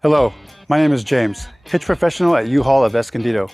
Hello, my name is James, hitch professional at U-Haul of Escondido.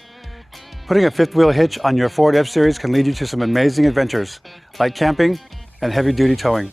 Putting a fifth wheel hitch on your Ford F-Series can lead you to some amazing adventures, like camping and heavy duty towing.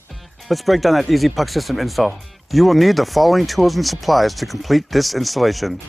Let's break down that easy puck system install. You will need the following tools and supplies to complete this installation.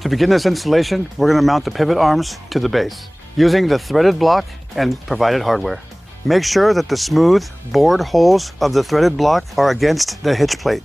To begin this installation, we're going to mount the pivot arms to the base using the threaded block and provided hardware. Make sure that the smooth bored holes of the threaded block are against the hitch plate.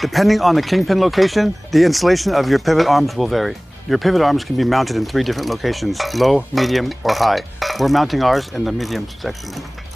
Depending on the kingpin location, the installation of your pivot arms will vary. Your pivot arms can be mounted in three different locations, low, medium, or high. We're mounting ours in the medium section.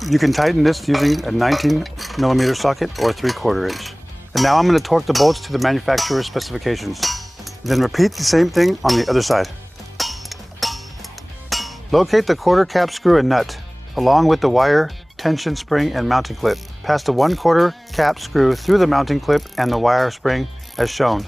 You can tighten this using a 19 millimeter socket or 3 quarter inch. And now I'm going to torque the bolts to the manufacturer's specifications. Then repeat the same thing on the other side. Locate the quarter cap screw and nut along with the wire, tension spring, and mounting clip. Pass the 1 quarter cap screw through the mounting clip and the wire spring as shown.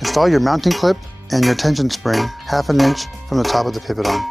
Install your mounting clip and your tension spring half an inch from the top of the pivot arm.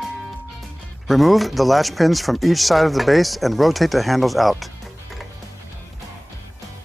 Remove the latch pins from each side of the base and rotate the handles out.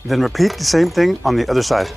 Then repeat the same thing on the other side.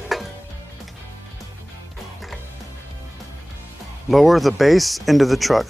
Lower the base into the truck.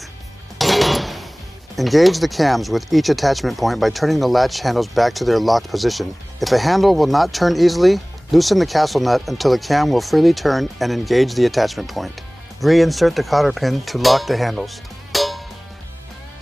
Engage the cams with each attachment point by turning the latch handles back to their locked position. If a handle will not turn easily, loosen the castle nut until the cam will freely turn and engage the attachment point. Reinsert the cotter pin to lock the handles.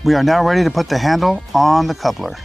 We are now ready to put the handle on the coupler.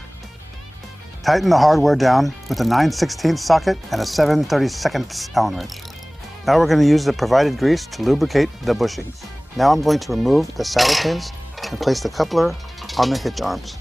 Tighten the hardware down with a 9 16 socket and a 7 32 Allen wrench. Now we're going to use the provided grease to lubricate the bushings. Now I'm going to remove the saddle pins and place the coupler on the hitch arms.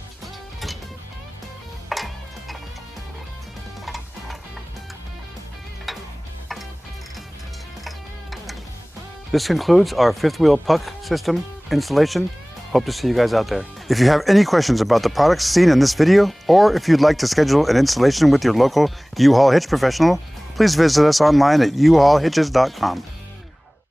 This concludes our fifth wheel puck system installation. Hope to see you guys out there. If you have any questions about the products seen in this video, or if you'd like to schedule an installation with your local U-Haul hitch professional, please visit us online at uhaulhitches.com.